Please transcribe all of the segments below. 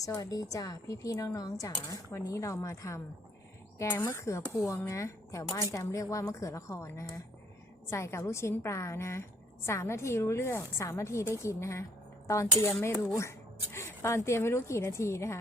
สวัสดีจ้ะพี่ๆน้องๆจ๋าวันนี้เรามาทำแกงมะเขือพวงนะ แถวบ้านจำเรียกว่ามะเขือละครนะคะใส่กับลูกชิ้นปลานะสามนาทีรู้เรื่องสามนาทีได้กินนะคะตอนเตรียมไม่รู้ ตอนเตรียมไม่รู้กี่นาทีนะคะ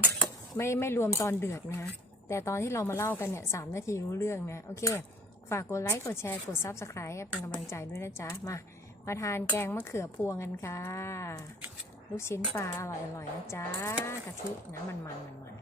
ไม่ไม่รวมตอนเดือดนะคะแต่ตอนที่เรามาเล่ากันเนี่ยสามนาทีรู้เรื่องนะโอเค ฝากกดไลค์กดแชร์กด Subscribe เป็นกำลังใจด้วยนะจ๊ะมามาทานแกงมะเขือพวงกันค่ะ ลูกชิ้นปลาอร่อยๆนะจ๊ะ ทินะมันมันมันมัน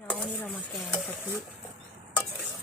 น้องนี่เรามาแกงกะทิ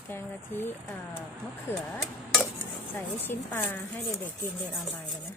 แกงกะทิเอ่อมะเขือ ใส่ชิ้นปลาให้เด็กๆกินเรียนออนไลน์กันนะ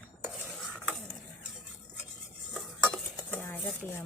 ยายก็เตรียม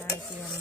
ยายเตรียม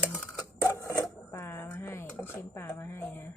ปลามาให้ลูก ชิ้นปลามาให้นะ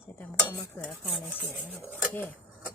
ใช้ทำข้าวมะเขือคอในเสียงนี่โอเค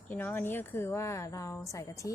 พี่น้องอันนี้ก็คือว่าเราใส่กะทิ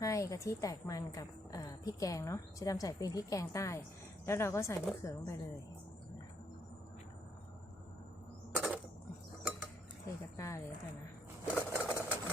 ให้กะทิแตกมันกับพริกแกงเนาะใช้ทำใส่เป็นพริกแกงใต้ แล้วเราก็ใส่มะเขือลงไปเลยเทกร้าเลยแล้วกันนะ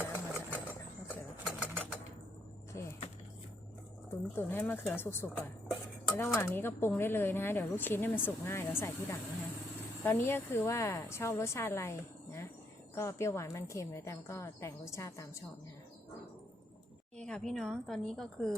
น้ำมันสะอาดมะเขือคอโอเคตุนตุนๆให้มะเขือสุกๆก่อนในระหว่างนี้ก็ปรุงได้เลยนะคะเดี๋ยวลูกชิ้นเนี่ยมันสุกง่ายเราใส่ที่หลังนะคะ ตอนนี้ก็คือว่าชอบรสชาติอะไรนะก็เปรี้ยวหวานมันเค็มเลยแต่ก็แต่งรสชาติตามชอบนะคะนี่ค่ะพี่น้องตอนนี้ก็คือ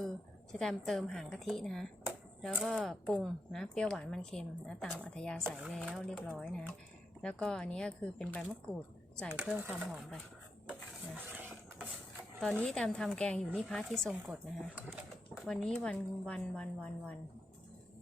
จะตมเติมหางกะทินะคะแล้วก็ปรุงนะเปรี้ยวหวานมันเค็มนะตามอัธยาศัยแล้วเรียบร้อยนะแล้วก็อันนี้ก็คือเป็นใบมะกรูดใส่เพิ่มความหอมไปนะตอนนี้ตมทำแกงอยู่นี่พระที่ทรงกฎนะคะวันนี้วันวันวันวันวัน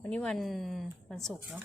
วันนี้วันวันศุกร์เนาะ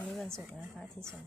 วันนี้วันศุกร์นะคะที่สอง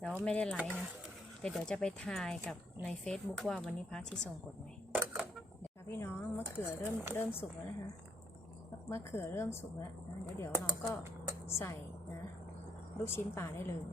แล้วไม่ได้ไลฟ์นะแต่เดี๋ยวจะไปทายกับใน Facebook ว่าวันนี้พระที่ทรงกฎไหมเดี๋ยวค่ะพี่น้องมะเขือเริ่มเริ่มสุกแล้วนะคะมะเขือเริ่มสุกแล้วนะเดี๋ยวเดี๋ยวเราก็ใส่นะลูกชิ้นปลาได้เลย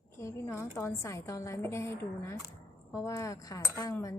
โอเคพี่น้องตอนใส่ตอนไลฟ์ไม่ได้ให้ดูนะ เพราะว่าขาตั้งมัน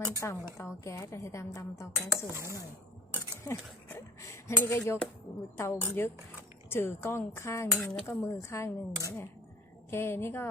มันต่ำกว่าเตาแก๊สแต่คือดำดำเตาแก๊สสูงหน่อย อันนี้ก็ยกเตายึกถือกล้องข้างหนึ่งแล้วก็มือข้างหนึ่งเนี่ยโอเคนี่ก็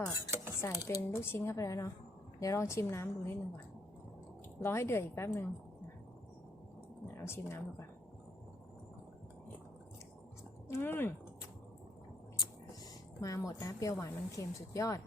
ใส่เป็นลูกชิ้นเข้าไปแล้วเนาะเดี๋ยวลองชิมน้ำดูนิดนึงก่อนรอให้เดือดอีกแป๊บหนึ่งเดี๋ยวเอาชิมน้ำดูก่อนอืมมาหมดนะเปรี้ยวหวานมันเค็มสุดยอด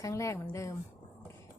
ครั้งแรกเหมือนเดิม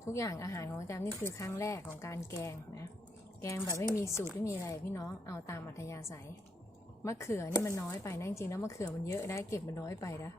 ทุกอย่างอาหารของอาจารย์นี่คือครั้งแรกของการแกงนะ แกงแบบไม่มีสูตรไม่มีอะไรพี่น้องเอาตามอัธยาศัยมะเขือนี่มันน้อยไปนะจริงๆแล้วมะเขือมันเยอะได้เก็บมันน้อยไปนะ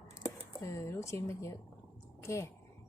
เออลูกชิ้นมันเยอะโอเค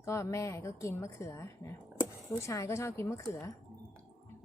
ก็แม่ก็กินมะเขือนะลูกชายก็ชอบกินมะเขือ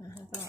นะก็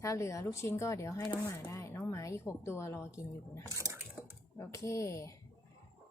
ถ้าเหลือลูกชิ้นก็เดี๋ยวให้น้องหมาได้ น้องหมาอีกหกตัวรอกินอยู่นะโอเค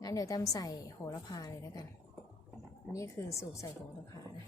งั้นเดี๋ยวจำใส่โหระพาเลยแล้วกันอันนี่คือสูตรใส่โหระพานะ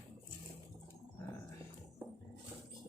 อ่าโอเค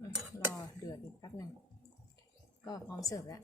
อืมรอ เดือดอีกแป๊บหนึ่งก็พร้อมเสิร์ฟแล้ว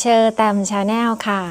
เชอร์แตมชาแนลค่ะ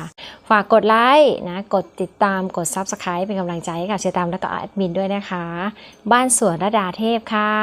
ฝากกดไลค์นะ กดติดตามกด Subscribe เป็นกำลังใจให้กับเชอร์แตมและก็แอดมินด้วยนะคะ บ้านสวนระดาเทพค่ะ